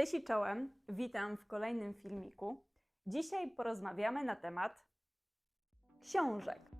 Cześć i czołem, witam w kolejnym filmiku. Dzisiaj porozmawiamy na temat książek.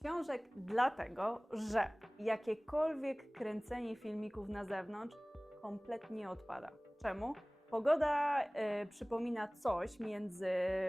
Książek dlatego, że jakiekolwiek kręcenie filmików na zewnątrz kompletnie odpada. Czemu? Pogoda e, przypomina coś między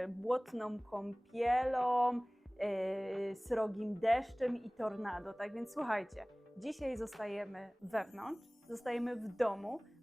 błotną kąpielą, e, srogim deszczem i tornado. Tak więc słuchajcie, dzisiaj zostajemy wewnątrz, zostajemy w domu,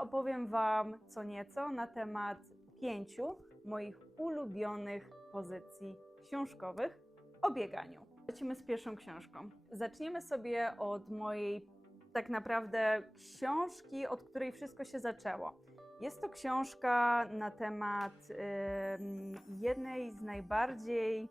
opowiem Wam co nieco na temat pięciu moich ulubionych pozycji książkowych o bieganiu. Lecimy z pierwszą książką. Zaczniemy sobie od mojej tak naprawdę książki, od której wszystko się zaczęło. Jest to książka na temat ym, jednej z najbardziej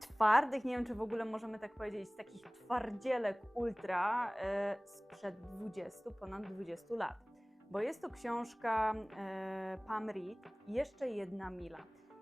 twardych, nie wiem czy w ogóle możemy tak powiedzieć, z takich twardzielek ultra y, sprzed 20, ponad 20 lat. Bo jest to książka y, Pam Reed, Jeszcze jedna mila.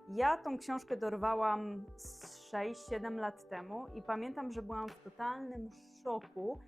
Ja tą książkę dorwałam z 6-7 lat temu i pamiętam, że byłam w totalnym szoku,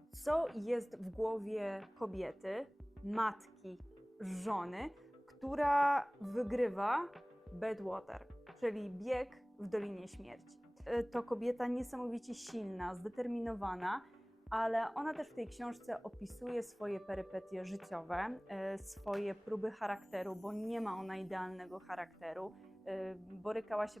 co jest w głowie kobiety, matki, żony, która wygrywa Badwater, czyli bieg w Dolinie Śmierci. E, To kobieta niesamowicie silna, zdeterminowana, ale ona też w tej książce opisuje swoje perypetie życiowe, e, swoje próby charakteru, bo nie ma ona idealnego charakteru. E, Borykała się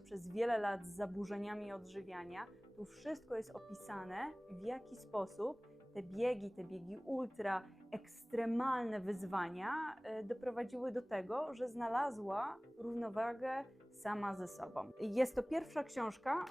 przez wiele lat z zaburzeniami odżywiania. Tu wszystko jest opisane, w jaki sposób te biegi, te biegi ultra, ekstremalne wyzwania e, doprowadziły do tego, że znalazła równowagę sama ze sobą. Jest to pierwsza książka,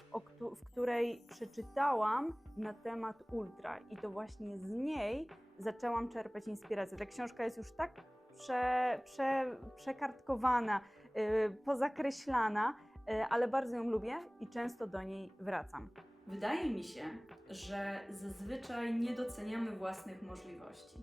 w której przeczytałam na temat ultra i to właśnie z niej zaczęłam czerpać inspirację. Ta książka jest już tak prze, prze, przekartkowana, yy, pozakreślana, yy, ale bardzo ją lubię i często do niej wracam. Wydaje mi się, że zazwyczaj nie doceniamy własnych możliwości.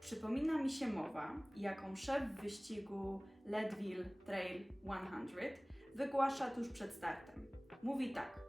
Przypomina mi się mowa, jaką szef wyścigu Leadville Trail 100 wygłasza tuż przed startem. Mówi tak: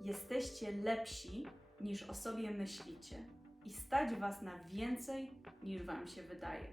Jesteście lepsi niż o sobie myślicie i stać was na więcej niż wam się wydaje.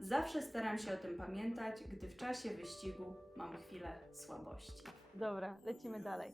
Zawsze staram się o tym pamiętać, gdy w czasie wyścigu mam chwilę słabości. Dobra, lecimy dalej.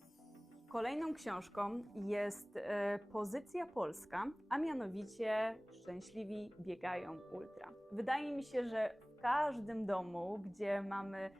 Kolejną książką jest e, Pozycja Polska, a mianowicie Szczęśliwi biegają ultra. Wydaje mi się, że w każdym domu, gdzie mamy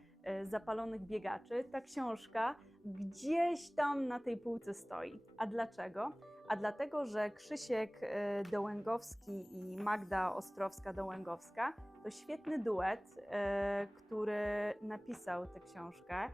zapalonych biegaczy, ta książka gdzieś tam na tej półce stoi. A dlaczego? A dlatego, że Krzysiek e, Dołęgowski i Magda Ostrowska-Dołęgowska to świetny duet, e, który napisał tę książkę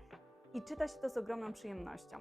i czyta się to z ogromną przyjemnością.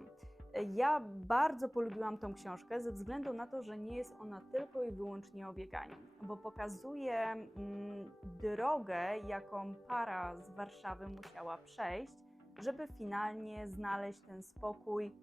Ja bardzo polubiłam tą książkę ze względu na to, że nie jest ona tylko i wyłącznie o bieganiu, bo pokazuje mm, drogę, jaką para z Warszawy musiała przejść, żeby finalnie znaleźć ten spokój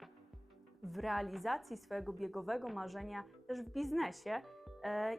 w realizacji swojego biegowego marzenia, też w biznesie. E,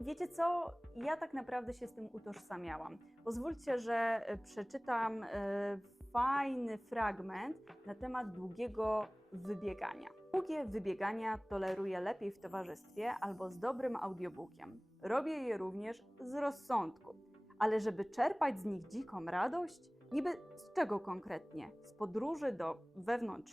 I wiecie co? Ja tak naprawdę się z tym utożsamiałam. Pozwólcie, że e, przeczytam e, fajny fragment na temat długiego wybiegania. Długie wybiegania toleruję lepiej w towarzystwie albo z dobrym audiobookiem. Robię je również z rozsądku, ale żeby czerpać z nich dziką radość, niby z czego konkretnie? Z podróży do wewnątrz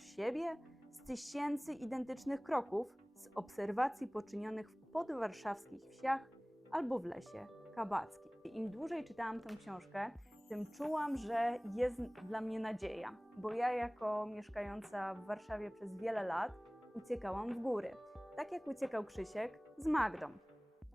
siebie, z tysięcy identycznych kroków, z obserwacji poczynionych w podwarszawskich wsiach albo w lesie kabackim. Im dłużej czytałam tę książkę, tym czułam, że jest dla mnie nadzieja, bo ja jako mieszkająca w Warszawie przez wiele lat uciekałam w góry. Tak jak uciekał Krzysiek z Magdą.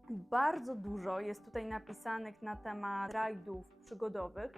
Bardzo dużo jest tutaj napisanych na temat rajdów przygodowych.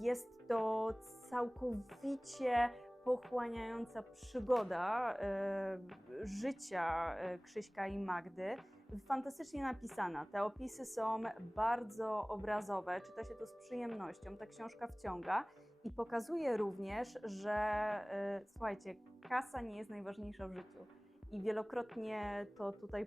Jest to całkowicie pochłaniająca przygoda y, życia y, Krzyśka i Magdy fantastycznie napisana. Te opisy są bardzo obrazowe, czyta się to z przyjemnością. Ta książka wciąga i pokazuje również, że y, słuchajcie, kasa nie jest najważniejsza w życiu. I wielokrotnie to tutaj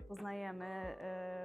poznajemy,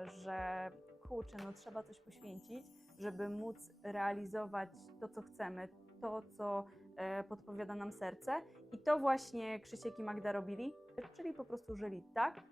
y, że kurczę, no trzeba coś poświęcić, żeby móc realizować to, co chcemy, to, co e, podpowiada nam serce. I to właśnie Krzysiek i Magda robili, czyli po prostu żyli tak,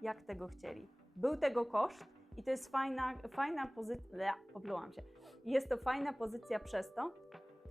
jak tego chcieli. Był tego koszt i to jest fajna, fajna pozycja, poplułam się. Jest to fajna pozycja przez to,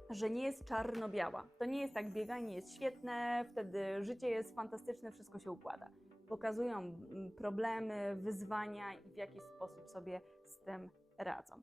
że nie jest czarno-biała. To nie jest tak, bieganie jest świetne, wtedy życie jest fantastyczne, wszystko się układa. Pokazują mm, problemy, wyzwania i w jaki sposób sobie z tym radzą.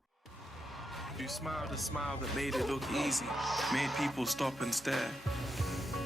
You smiled a smile that made it look easy, made people stop and stare.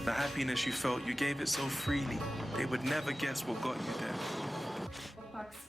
The happiness you felt, you gave it so freely, they would never guess what got you there.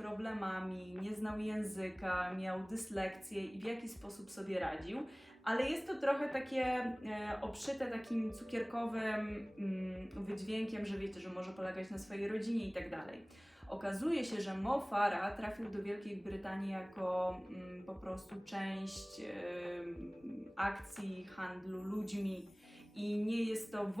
Problemami, nie znał języka, miał dyslekcję i w jaki sposób sobie radził. Ale jest to trochę takie e, obszyte takim cukierkowym mm, wydźwiękiem, że wiecie, że może polegać na swojej rodzinie i tak dalej. Okazuje się, że Mo Farah trafił do Wielkiej Brytanii jako mm, po prostu część em, akcji handlu ludźmi i nie jest to w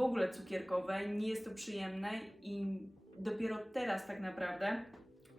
ogóle cukierkowe, nie jest to przyjemne i dopiero teraz tak naprawdę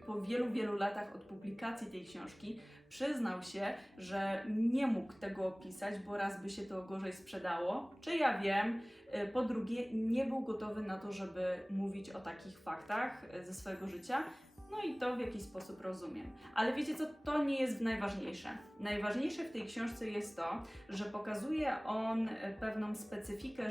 po wielu, wielu latach od publikacji tej książki przyznał się, że nie mógł tego opisać, bo raz by się to gorzej sprzedało, czy ja wiem, y, po drugie nie był gotowy na to, żeby mówić o takich faktach y, ze swojego życia, no i to w jakiś sposób rozumiem. Ale wiecie co, to nie jest najważniejsze. Najważniejsze w tej książce jest to, że pokazuje on y, pewną specyfikę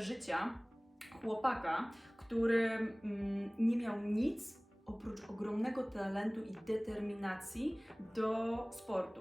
życia chłopaka, który mm, nie miał nic oprócz ogromnego talentu i determinacji do sportu.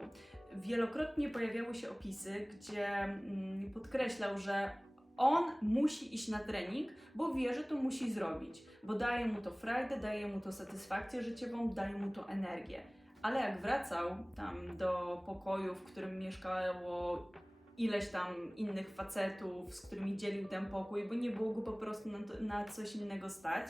Wielokrotnie pojawiały się opisy, gdzie mm, podkreślał, że on musi iść na trening, bo wie, że to musi zrobić, bo daje mu to frajdę, daje mu to satysfakcję życiową, daje mu to energię. Ale jak wracał tam do pokoju, w którym mieszkało ileś tam innych facetów, z którymi dzielił ten pokój, bo nie było go po prostu na, to, na coś innego stać,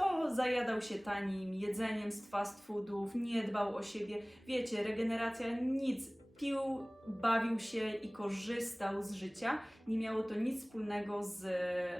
to zajadał się tanim jedzeniem z fast foodów, nie dbał o siebie. Wiecie, regeneracja nic. Pił, bawił się i korzystał z życia. Nie miało to nic wspólnego z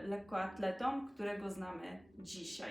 lekkoatletą, którego znamy dzisiaj.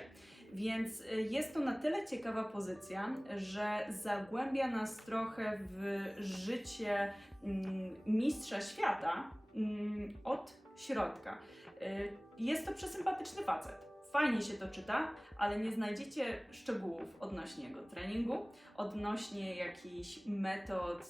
Więc y, jest to na tyle ciekawa pozycja, że zagłębia nas trochę w życie mm, mistrza świata mm, od środka. Y, Jest to przesympatyczny facet. Fajnie się to czyta, ale nie znajdziecie szczegółów odnośnie jego treningu, odnośnie jakichś metod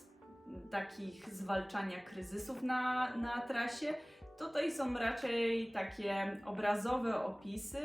takich zwalczania kryzysów na, na trasie. Tutaj są raczej takie obrazowe opisy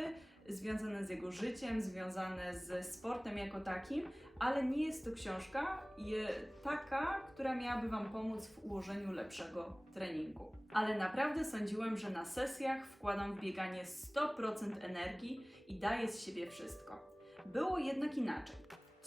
związane z jego życiem, związane ze sportem jako takim, ale nie jest to książka je, taka, która miałaby Wam pomóc w ułożeniu lepszego treningu. Ale naprawdę sądziłem, że na sesjach wkładam w bieganie 100% energii i daję z siebie wszystko. Było jednak inaczej.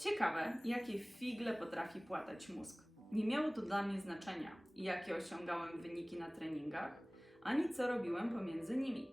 Ciekawe, jakie figle potrafi płatać mózg. Nie miało to dla mnie znaczenia, jakie osiągałem wyniki na treningach, ani co robiłem pomiędzy nimi.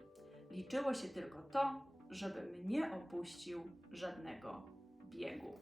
Liczyło się tylko to, żebym nie opuścił żadnego biegu.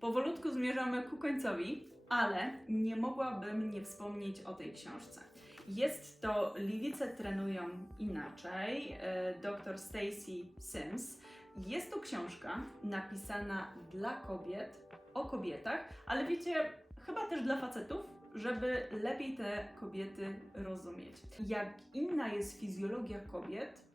Powolutku zmierzamy ku końcowi, ale nie mogłabym nie wspomnieć o tej książce. Jest to Liwice trenują inaczej, e, dr Stacy Sims. Jest to książka napisana dla kobiet, o kobietach, ale wiecie, chyba też dla facetów, żeby lepiej te kobiety rozumieć. Jak inna jest fizjologia kobiet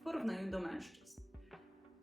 w porównaniu do mężczyzn.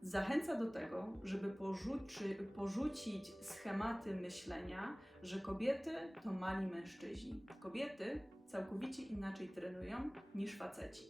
Zachęca do tego, żeby porzuci, porzucić schematy myślenia, że kobiety to mali mężczyźni. Kobiety całkowicie inaczej trenują niż faceci.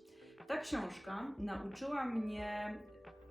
Ta książka nauczyła mnie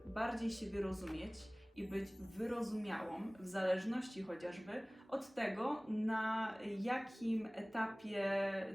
bardziej siebie rozumieć i być wyrozumiałą, w zależności chociażby od tego, na jakim etapie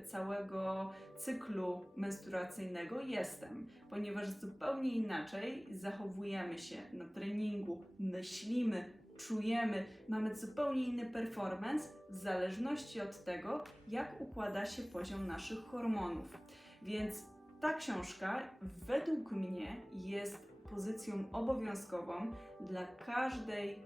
całego cyklu menstruacyjnego jestem, ponieważ zupełnie inaczej zachowujemy się na treningu, myślimy, czujemy, mamy zupełnie inny performance w zależności od tego, jak układa się poziom naszych hormonów. Więc ta książka według mnie jest pozycją obowiązkową dla każdej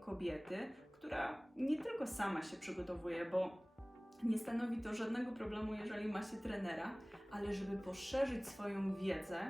kobiety, która nie tylko sama się przygotowuje, bo nie stanowi to żadnego problemu, jeżeli ma się trenera, ale żeby poszerzyć swoją wiedzę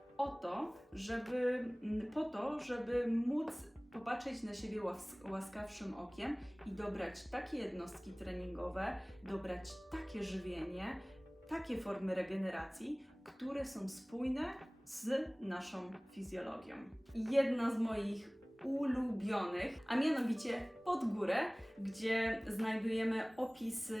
o to, żeby mm, po to, żeby móc popatrzeć na siebie łas- łaskawszym okiem i dobrać takie jednostki treningowe, dobrać takie żywienie, takie formy regeneracji, które są spójne z naszą fizjologią. Jedna z moich ulubionych, a mianowicie pod górę, gdzie znajdujemy opisy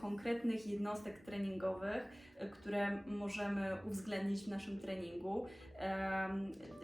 konkretnych jednostek treningowych, które możemy uwzględnić w naszym treningu.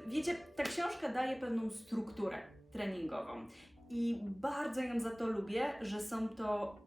Wiecie, ta książka daje pewną strukturę treningową. I bardzo ją za to lubię, że są to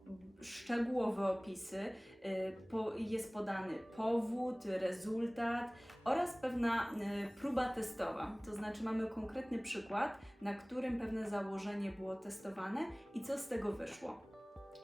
szczegółowe opisy, y, jest podany powód, rezultat oraz pewna y, próba testowa. To znaczy mamy konkretny przykład, na którym pewne założenie było testowane i co z tego wyszło.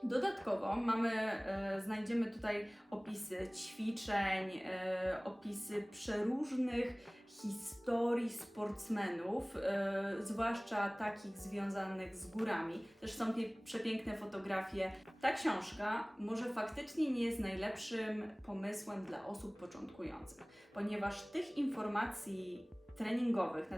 Dodatkowo mamy, e, znajdziemy tutaj opisy ćwiczeń, e, opisy przeróżnych historii sportsmenów, e, zwłaszcza takich związanych z górami. Też są te przepiękne fotografie. Ta książka może faktycznie nie jest najlepszym pomysłem dla osób początkujących, ponieważ tych informacji treningowych na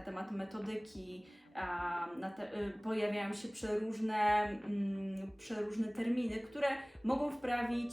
temat metodyki, na te, y, pojawiają się przeróżne, mm, przeróżne terminy, które mogą wprawić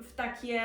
w takie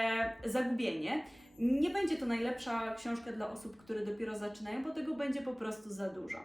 zagubienie. Nie będzie to najlepsza książka dla osób, które dopiero zaczynają, bo tego będzie po prostu za dużo.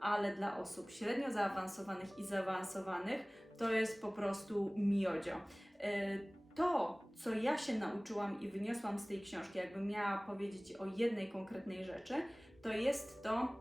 Ale dla osób średnio zaawansowanych i zaawansowanych to jest po prostu miodzio. Y, To, co ja się nauczyłam i wyniosłam z tej książki, jakbym miała powiedzieć o jednej konkretnej rzeczy, to jest to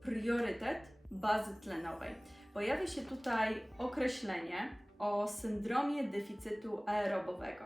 priorytet bazy tlenowej. Pojawia się tutaj określenie o syndromie deficytu aerobowego,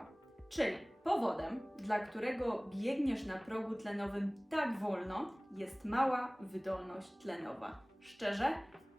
czyli powodem, dla którego biegniesz na progu tlenowym tak wolno, jest mała wydolność tlenowa. Szczerze,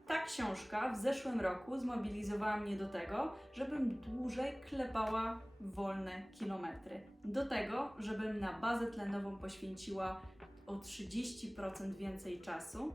ta książka w zeszłym roku zmobilizowała mnie do tego, żebym dłużej klepała wolne kilometry. Do tego, żebym na bazę tlenową poświęciła o 30% więcej czasu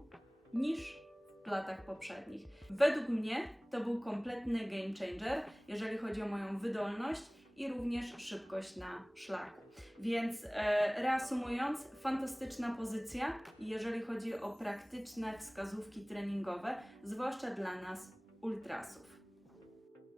niż w latach poprzednich. Według mnie to był kompletny game changer, jeżeli chodzi o moją wydolność i również szybkość na szlaku. Więc e, reasumując, fantastyczna pozycja, jeżeli chodzi o praktyczne wskazówki treningowe, zwłaszcza dla nas ultrasów.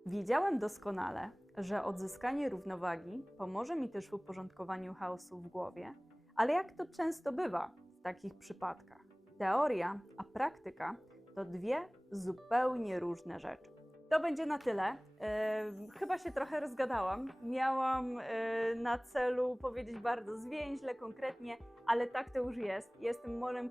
Wiedziałem doskonale, że odzyskanie równowagi pomoże mi też w uporządkowaniu chaosu w głowie, ale jak to często bywa w takich przypadkach? Teoria a praktyka to dwie zupełnie różne rzeczy. To będzie na tyle. E, chyba się trochę rozgadałam. Miałam e, na celu powiedzieć bardzo zwięźle, konkretnie, ale tak to już jest. Jestem molem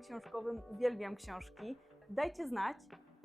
książkowym, uwielbiam książki. Dajcie znać,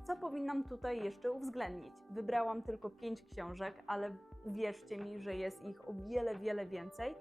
co powinnam tutaj jeszcze uwzględnić. Wybrałam tylko pięć książek, ale uwierzcie mi, że jest ich o wiele, wiele więcej.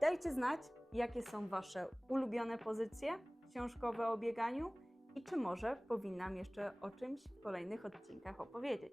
Dajcie znać, jakie są Wasze ulubione pozycje książkowe o bieganiu i czy może powinnam jeszcze o czymś w kolejnych odcinkach opowiedzieć.